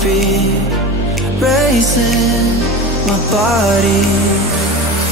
heartbeat racing, my body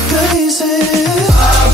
blazing.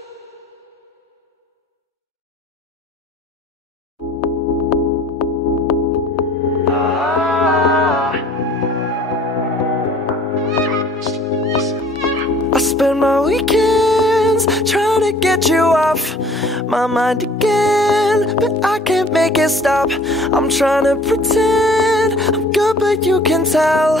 My mind again, but I can't make it stop. I'm trying to pretend I'm good, but you can tell.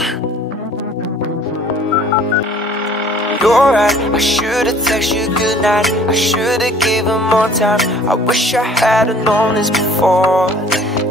You're right, I should've texted you goodnight. I should've given more time. I wish I had've known this before.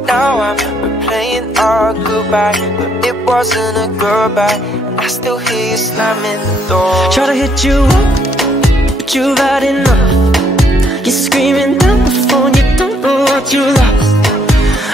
Now I'm replaying our goodbye, but it wasn't a goodbye. I still hear you slamming the door. Try to hit you up, but you've had enough. Screaming down the phone, you don't know what you lost.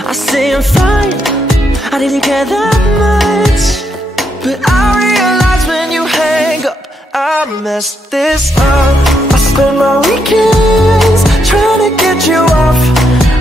I say I'm fine, I didn't care that much. But I realize when you hang up, I messed this up. I spend my weekends trying to get you off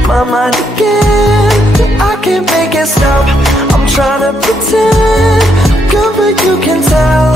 my mind again. But I can't make it stop. I'm trying to pretend good, but you can tell.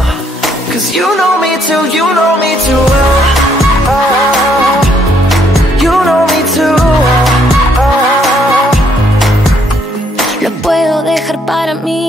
Uh, Cause you know me too, you know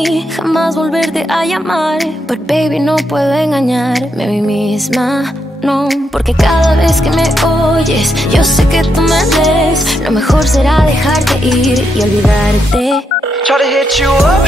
mí, jamás volverte a llamar. But baby, no puedo engañarme a mí misma. No, porque cada vez que me oyes, yo sé que tú me ves. Lo mejor será dejarte ir y olvidarte. Try to hit you up.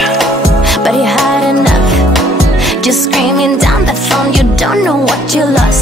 But you had enough. Just screaming down the phone, you don't know what you lost.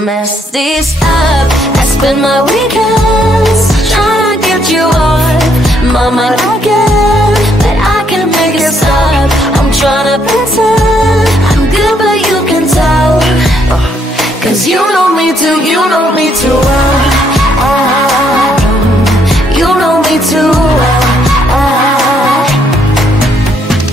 I messed this up. I spend my weekends trying to get you off my mind again. But I can't make it stop. I'm trying to pretend I'm good, but you can tell. Cause you know me too, you know me too well.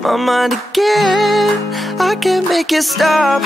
My mind again. I can't make it stop.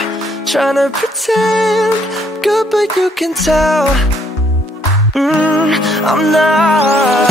Trying to pretend good, but you can tell. Mm, I'm not.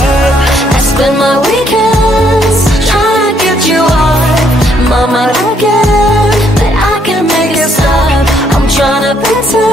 I spend my weekends trying to get you off my mind again, but I can't make it stop. I'm trying to pretend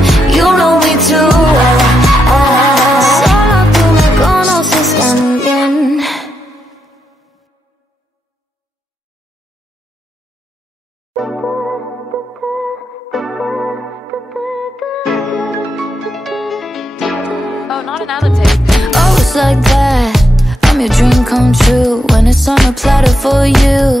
like that. I'm your dream come true When it's on a platter for you.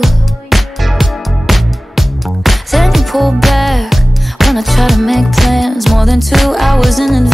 Then you pull back When I try to make plans. More than two hours in advance.